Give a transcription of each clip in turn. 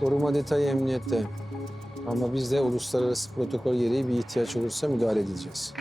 Koruma detayı emniyette. Ama biz de uluslararası protokol gereği bir ihtiyaç olursa müdahale edeceğiz.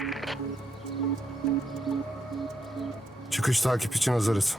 Çıkış takip için hazırız.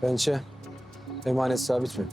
Pençe, emanet sabit mi?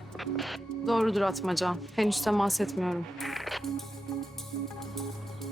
Doğrudur Atmaca. Henüz temas etmiyorum.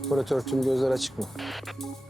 Operatör tüm gözler açık mı?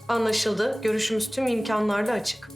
Anlaşıldı. Görüşümüz tüm imkanlarla açık.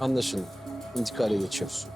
Anlaşıldı. İntikale geçiyoruz.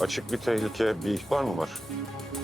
Açık bir tehlike, bir ihbar mı var?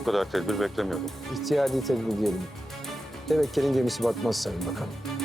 Bu kadar tedbir beklemiyordum. İhtiyadi tedbir diyelim. Tevekkelin gemisi batmaz sayın bakalım.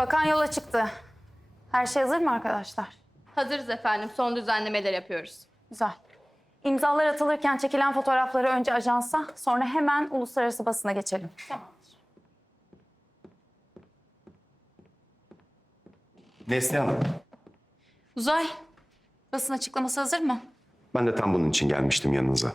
Bakan yola çıktı. Her şey hazır mı arkadaşlar? Hazırız efendim. Son düzenlemeler yapıyoruz. Güzel. İmzalar atılırken çekilen fotoğrafları önce ajansa, sonra hemen uluslararası basına geçelim. Neslihan Hanım, Uzay, basın açıklaması hazır mı? ben de tam bunun için gelmiştim yanınıza.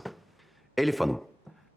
Elif Hanım,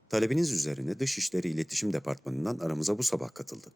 Talebiniz üzerine Dışişleri İletişim Departmanı'ndan aramıza bu sabah katıldı.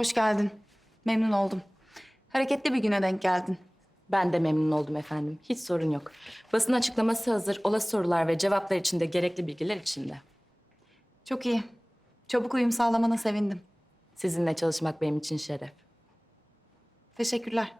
Hoş geldin. Memnun oldum. Hareketli bir güne denk geldin. Ben de memnun oldum efendim. Hiç sorun yok. Basın açıklaması hazır. Olası sorular ve cevaplar için de gerekli bilgiler içinde. Çok iyi. Çabuk uyum sağlamana sevindim. Sizinle çalışmak benim için şeref. Teşekkürler.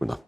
buradan.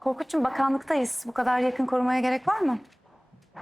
Korkut'cum bakanlıktayız. Bu kadar yakın korumaya gerek var mı?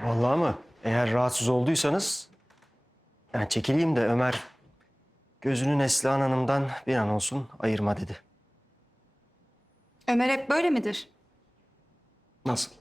Vallahi mı? Eğer rahatsız olduysanız... Yani çekileyim de Ömer... Gözünü Neslihan Hanım'dan bir an olsun ayırma dedi. Ömer hep böyle midir? Nasıl?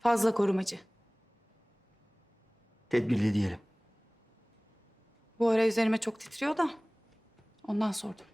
Fazla korumacı. Tedbirli diyelim. Bu ara üzerime çok titriyor da. Ondan sordum.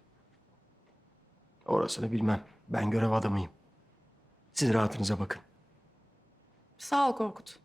Orasını bilmem. Ben görev adamıyım. Siz rahatınıza bakın. Sağ ol Korkut.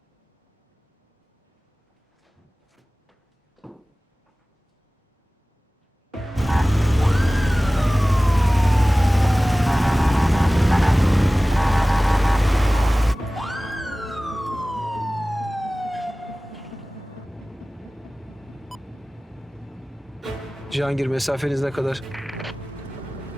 Cihangir mesafeniz ne kadar?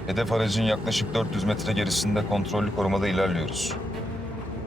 Hedef aracın yaklaşık 400 metre gerisinde kontrollü korumada ilerliyoruz.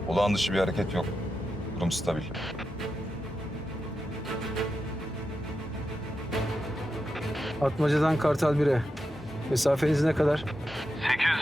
Olağan dışı bir hareket yok. Durum stabil. Atmaca'dan Kartal 1'e. Mesafeniz ne kadar? 800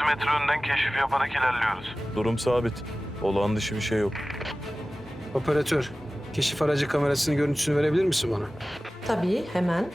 metre önden keşif yaparak ilerliyoruz. Durum sabit. Olağan dışı bir şey yok. Operatör, keşif aracı kamerasının görüntüsünü verebilir misin bana? Tabii hemen.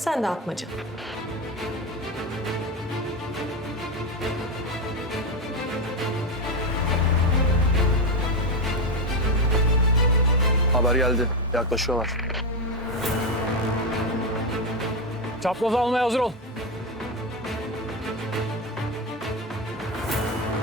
Sen de atmaca. Haber geldi. Yaklaşıyorlar. Çapraz almaya hazır ol.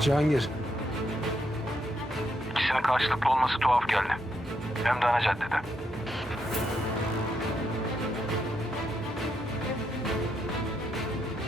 Cihangir, İkisinin karşılıklı olması tuhaf geldi. Hem de ana caddede.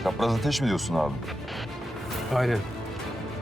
Çapraz ateş mi diyorsun abi? aynen.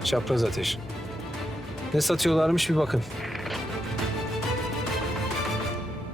Çapraz ateş. Ne satıyorlarmış bir bakın.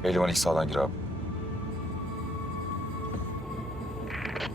Pehlivan ilk sağdan gir abi.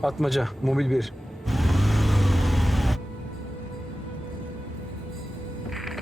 Atmaca, mobil 1.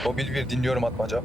Mobil bir dinliyorum Atmaca.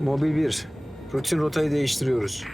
Mobil 1. Rutin rotayı değiştiriyoruz.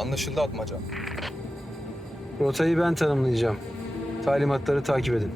Anlaşıldı Atmaca. Rotayı ben tanımlayacağım. Talimatları takip edin.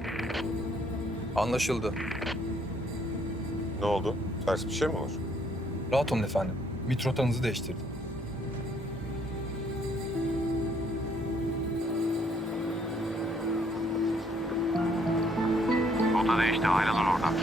Anlaşıldı. Ne oldu? Ters bir şey mi var? Rahat olun efendim. MIT rotanızı değiştirdim. Rota değişti ayrılın oradan.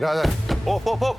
Birader. Hop hop hop.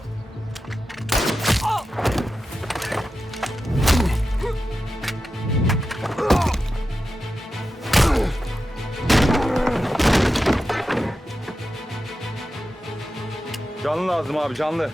Canlı lazım abi canlı.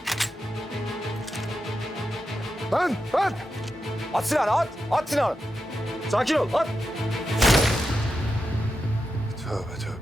Lan lan. At silahını at. At silahını. Sakin ol at. Tövbe tövbe.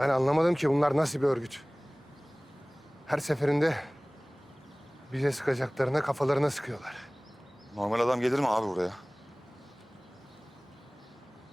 Ben anlamadım ki bunlar nasıl bir örgüt. Her seferinde bize sıkacaklarına kafalarına sıkıyorlar. Normal adam gelir mi abi buraya?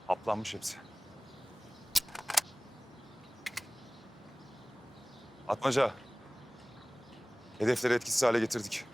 Aplanmış hepsi. Atmaca. Hedefleri etkisiz hale getirdik.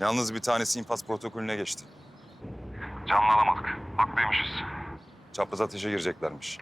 Yalnız bir tanesi infaz protokolüne geçti. Canlı alamadık. Haklıymışız. Çapraz ateşe gireceklermiş.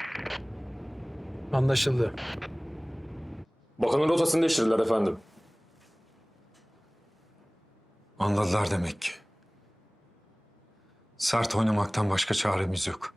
Anlaşıldı. Bakanın rotasını değiştirdiler efendim. Anladılar demek ki. Sert oynamaktan başka çaremiz yok.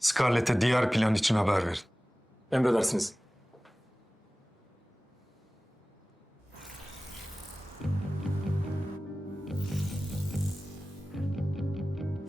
Scarlett'e diğer plan için haber verin. Emredersiniz.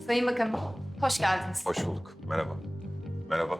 Sayın Bakanım, hoş geldiniz. Hoş bulduk. Merhaba. Merhaba.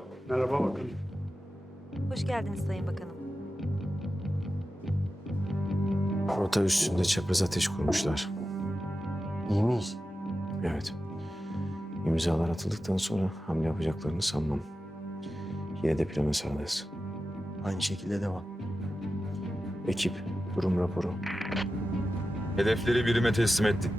Hoş geldiniz Sayın Bakanım. Rota üstünde çapraz ateş kurmuşlar. İyi miyiz? Evet. İmzalar atıldıktan sonra hamle yapacaklarını sanmam. Yine de plana sağlarız. Aynı şekilde devam. Ekip, durum raporu. Hedefleri birime teslim ettik.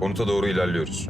Konuta doğru ilerliyoruz.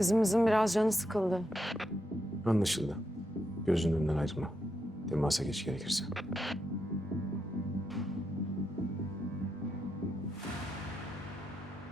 Kızımızın biraz canı sıkıldı. Anlaşıldı. Gözünün önünden ayrılma. Temasa geç gerekirse.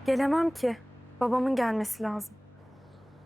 Gelemem ki. Babamın gelmesi lazım.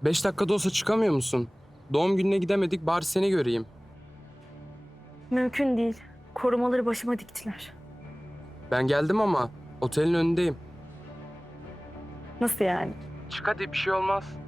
Beş dakikada olsa çıkamıyor musun? Doğum gününe gidemedik bari seni göreyim. Mümkün değil. Korumaları başıma diktiler. Ben geldim ama otelin önündeyim. Nasıl yani? Çık hadi bir şey olmaz.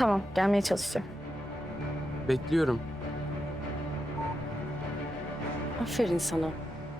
Tamam, gelmeye çalışacağım. Bekliyorum. Aferin sana.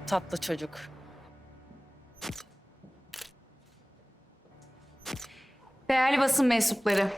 Tatlı çocuk. Değerli basın mensupları,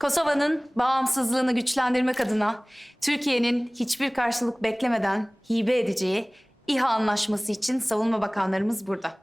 Kosova'nın bağımsızlığını güçlendirmek adına Türkiye'nin hiçbir karşılık beklemeden hibe edeceği İHA anlaşması için savunma bakanlarımız burada.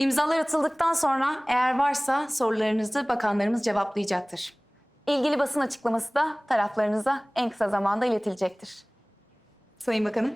İmzalar atıldıktan sonra eğer varsa sorularınızı bakanlarımız cevaplayacaktır. İlgili basın açıklaması da taraflarınıza en kısa zamanda iletilecektir. Sayın Bakanım.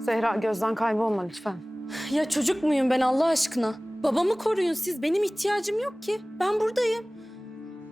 Zehra gözden kaybolma lütfen. Ya çocuk muyum ben Allah aşkına? Babamı koruyun siz. Benim ihtiyacım yok ki. Ben buradayım.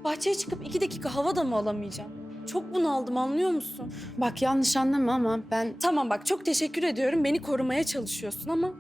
Bahçeye çıkıp iki dakika hava da mı alamayacağım? Çok bunaldım anlıyor musun? Bak yanlış anlama ama ben... Tamam bak çok teşekkür ediyorum. Beni korumaya çalışıyorsun ama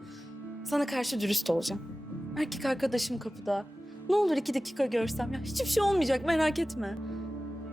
sana karşı dürüst olacağım. Erkek arkadaşım kapıda. Ne olur iki dakika görsem ya. Hiçbir şey olmayacak merak etme.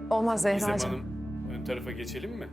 Olmaz Zehra'cığım. ön tarafa geçelim mi?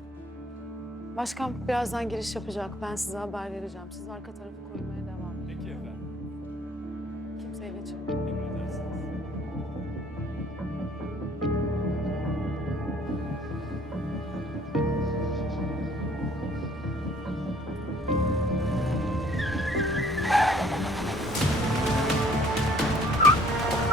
Başkan birazdan giriş yapacak. Ben size haber vereceğim. Siz arka tarafı korumaya devam edin. Peki efendim. Kimseyi geçirmeyin.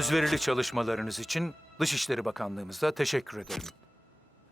Özverili çalışmalarınız için Dışişleri Bakanlığımıza teşekkür ederim.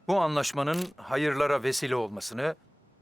Bu anlaşmanın hayırlara vesile olmasını,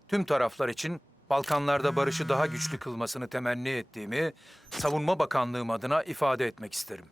tüm taraflar için Balkanlarda barışı daha güçlü kılmasını temenni ettiğimi Savunma Bakanlığım adına ifade etmek isterim.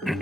Sayın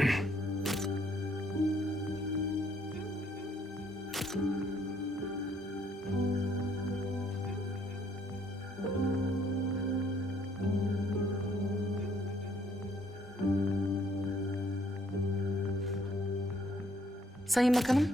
Bakanım,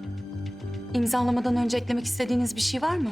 imzalamadan önce eklemek istediğiniz bir şey var mı?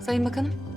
Sayın Bakanım.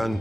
Ben...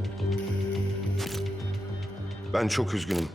Ben çok üzgünüm.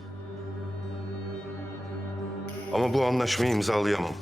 Ama bu anlaşmayı imzalayamam.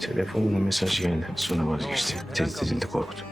Telefonuna mesaj geldi. Sonra vazgeçti. Tehdit edildi Korkut.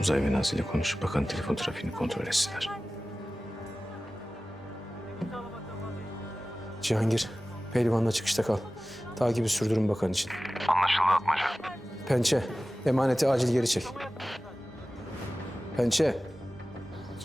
Uzay ve Nazlı ile konuş. Bakan telefon trafiğini kontrol etsinler. Cihangir, pehlivanla çıkışta kal. Takibi sürdürün bakan için. Anlaşıldı Atmaca. Pençe, emaneti acil geri çek. Pençe,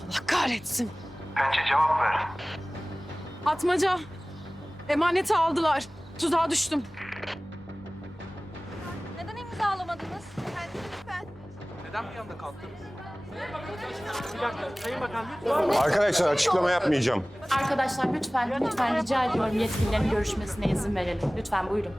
Allah kahretsin. Pençe cevap ver. Atmaca. Emaneti aldılar. Tuzağa düştüm. Neden imzalamadınız? Efendim lütfen. Arkadaşlar açıklama yapmayacağım. Arkadaşlar lütfen, lütfen rica ediyorum yetkililerin görüşmesine izin verelim. Lütfen buyurun.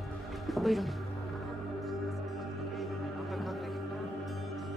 Buyurun.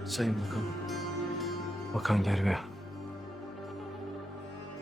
Sayın Bakan. Bakan Gerve.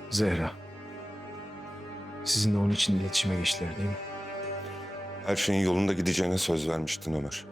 Zehra. Sizinle onun için iletişime geçtiler değil mi? Her şeyin yolunda gideceğine söz vermiştin Ömer.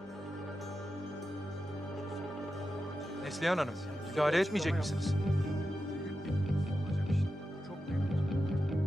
Neslihan Hanım, müdahale etmeyecek misiniz?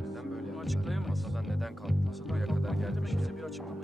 Neden böyle? Açıklayın masadan neden kalktı? Buraya kadar bir açıklama.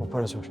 Operatör.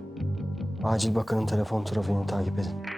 Acil bakanın telefon trafiğini takip edin.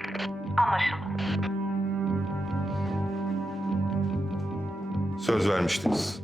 Söz vermiştiniz.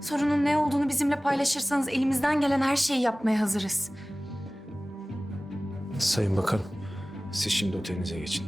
Sorunun ne olduğunu bizimle paylaşırsanız elimizden gelen her şeyi yapmaya hazırız. Sayın Bakan, siz şimdi otelinize geçin.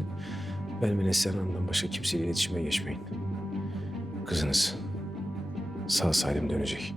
Ben ve Neslihan Hanım'dan başka kimseyle iletişime geçmeyin. Kızınız sağ salim dönecek.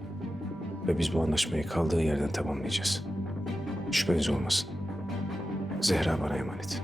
Ve biz bu anlaşmayı kaldığı yerden tamamlayacağız. Şüpheniz olmasın. Zehra bana emanet.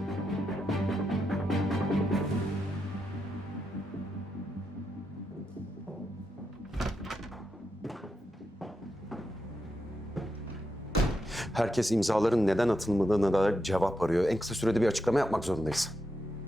Herkes imzaların neden atılmadığına dair cevap arıyor. En kısa sürede bir açıklama yapmak zorundayız.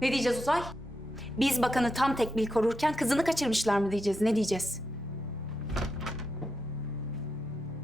Ne diyeceğiz Uzay? Biz bakanı tam tekbil korurken kızını kaçırmışlar mı diyeceğiz? Ne diyeceğiz?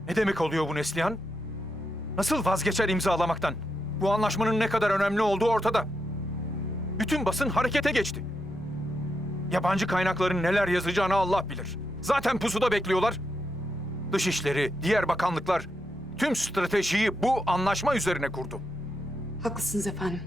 Ne demek oluyor bu Neslihan? Nasıl vazgeçer imzalamaktan? Bu anlaşmanın ne kadar önemli olduğu ortada. Bütün basın harekete geçti. Yabancı kaynakların neler yazacağını Allah bilir. Zaten pusuda bekliyorlar. Dışişleri, diğer bakanlıklar tüm stratejiyi bu anlaşma üzerine kurdu. Haklısınız efendim.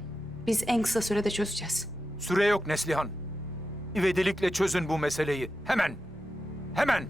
Biz en kısa sürede çözeceğiz. Süre yok Neslihan. İvedilikle çözün bu meseleyi. Hemen. Hemen.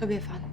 Tabii efendim.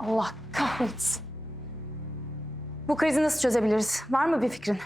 Allah kahretsin. Bu krizi nasıl çözebiliriz? Var mı bir fikrin?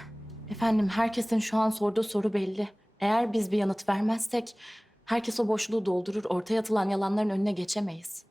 Efendim herkesin şu an sorduğu soru belli. Eğer biz bir yanıt vermezsek herkes o boşluğu doldurur. Ortaya atılan yalanların önüne geçemeyiz.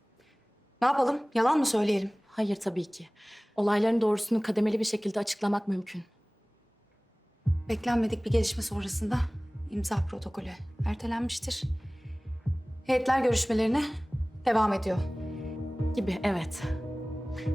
Ne yapalım? Yalan mı söyleyelim? Hayır tabii ki. Olayların doğrusunu kademeli bir şekilde açıklamak mümkün. Beklenmedik bir gelişme sonrasında imza protokolü ertelenmiştir. Heyetler görüşmelerine devam ediyor. Gibi evet.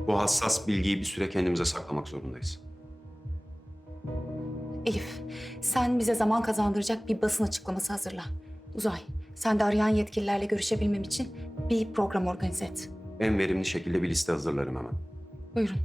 Bu hassas bilgiyi bir süre kendimize saklamak zorundayız. Elif, sen bize zaman kazandıracak bir basın açıklaması hazırla. Uzay, sen de arayan yetkililerle görüşebilmem için bir program organize et. En verimli şekilde bir liste hazırlarım hemen. Buyurun.